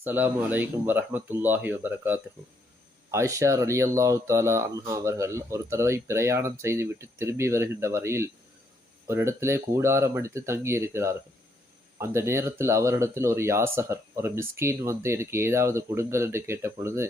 அஸ்ஸலாமு வலைக்கம் வரமத்துல்லாஹி வபரகாத்து ஆயிஷா ரலியல்லாஹு தாலா அன்ஹா அவர்கள் ஒரு தடவை பிரயாணம் செய்துவிட்டு திரும்பி வருகின்ற வரையில் ஒரு இடத்திலே கூடாரம் அடித்து தங்கி இருக்கிறார்கள். அந்த நேரத்தில் அவரிடத்தில் ஒரு யாசகர் ஒரு மிஸ்கீன் வந்து எனக்கு ஏதாவது கொடுங்கள் என்று கேட்ட பொழுது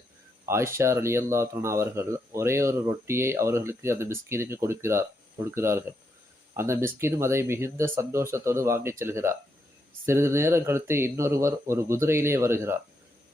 ஆயிஷா அலி தலா அவர்கள் ஒரே ஒரு ரொட்டியை அவர்களுக்கு அந்த மிஸ்கீனுக்கு கொடுக்கிறார் கொடுக்கிறார்கள். அந்த மிஸ்கீனும் அதை மிகுந்த சந்தோஷத்தோடு வாங்கிச் செல்கிறார். சிறிது நேரம் கழித்து இன்னொருவர் ஒரு குதிரையிலே வருகிறார்.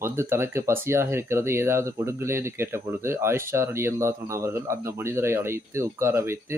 வந்து தனக்கு பசியாக இருக்கிறது ஏதாவது கொடுங்களேன்னு கேட்ட பொழுது ஆயிஷா அலியல்லாத்தன் அவர்கள் அந்த மனிதரை அழைத்து உட்கார வைத்து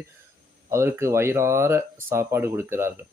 அவருக்கு வயிறார சாப்பாடு கொடுக்கிறார்கள்.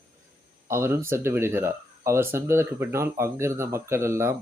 அவரும் சென்று விடுகிறார். அவர் சென்றதற்கு பின்னால் அங்கிருந்த மக்கள் எல்லாம்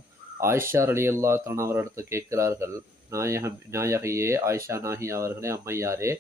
ஆயிஷா அலி அல்லாத்தன் அவரிடத்து கேட்கிறார்கள் நாயகம் நாயகையே ஆயிஷா நாகி அவர்களே அம்மையாரே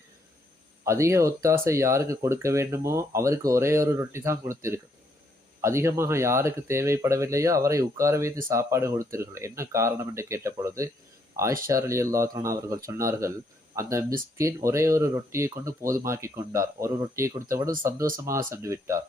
அதிக ஒத்தாசை யாருக்கு கொடுக்க வேண்டுமோ அவருக்கு ஒரே ஒரு ரொட்டி தான் கொடுத்திருக்கு. அதிகமாக யாருக்கு தேவைப்படவில்லையோ அவரை உட்கார வைத்து சாப்பாடு கொடுத்தீர்கள். என்ன காரணம் என்று கேட்ட பொழுது அலி அல்லாத்தான் அவர்கள் சொன்னார்கள் அந்த மிஸ்கின் ஒரே ஒரு ரொட்டியை கொண்டு போதுமாக்கி கொண்டார். ஒரு ரொட்டியை கொடுத்தவுடன் சந்தோஷமாக சென்று விட்டார்.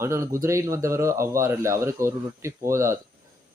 ஆனால் குதிரையில் வந்தவரோ அவ்வாறல்ல அவருக்கு ஒரு ரொட்டி போதாது.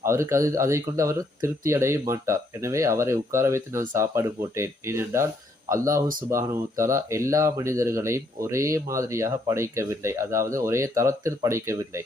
அவருக்கு அது அதை கொண்டு அவர் திருப்தி அடைய மாட்டார். எனவே அவரை உட்கார வைத்து நான் சாப்பாடு போட்டேன். ஏனென்றால் அல்லாஹு சுபானுத்தாலா எல்லா மனிதர்களையும் ஒரே மாதிரியாக படைக்கவில்லை. அதாவது ஒரே தரத்தில் படைக்கவில்லை.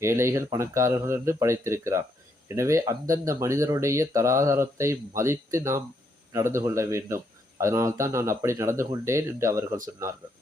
ஏழைகள் பணக்காரர்கள் என்று படைத்திருக்கிறார் எனவே அந்தந்த மனிதருடைய தராதரத்தை மதித்து நாம் நடந்து கொள்ள வேண்டும். அதனால்தான் நான் அப்படி நடந்து கொண்டேன் என்று அவர்கள் சொன்னார்கள்.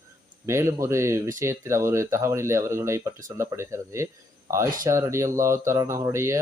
மேலும் ஒரு விஷயத்தில் ஒரு தகவலில் அவர்களை பற்றி சொல்லப்படுகிறது. ஆயிஷா ரடி அல்லா தலான் அவருடைய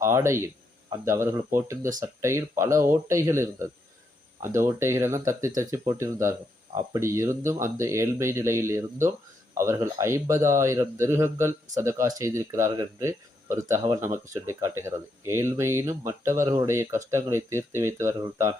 ஆடையில் அந்த அவர்கள் போட்டிருந்த சட்டையில் பல ஓட்டைகள் இருந்தது. அந்த ஓட்டைகள் எல்லாம் தத்தி தச்சு போட்டிருந்தார்கள். அப்படி இருந்தும் அந்த ஏழ்மை நிலையில் இருந்தும் அவர்கள் ஐம்பதாயிரம் திருகங்கள் சதகா செய்திருக்கிறார்கள் என்று ஒரு தகவல் நமக்கு சொல்லி காட்டுகிறது. ஏழ்மையிலும் மற்றவர்களுடைய கஷ்டங்களை தீர்த்து வைத்தவர்கள் தான்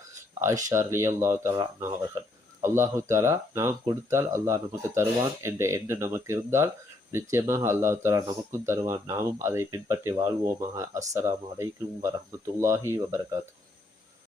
ஆயிஷா அலி அல்லா தாலா அவர்கள். அல்லாஹு தாலா நாம் கொடுத்தால் அல்லாஹ் நமக்கு தருவான் என்ற எண்ணம் நமக்கு இருந்தால் நிச்சயமாக அல்லாஹு தாலா நமக்கும் தருவான். நாமும் அதை பின்பற்றி வாழ்வோமாக. அஸ்ஸலாம் வலைக்கும் வரமத்துல்லாஹி வபரகாத்து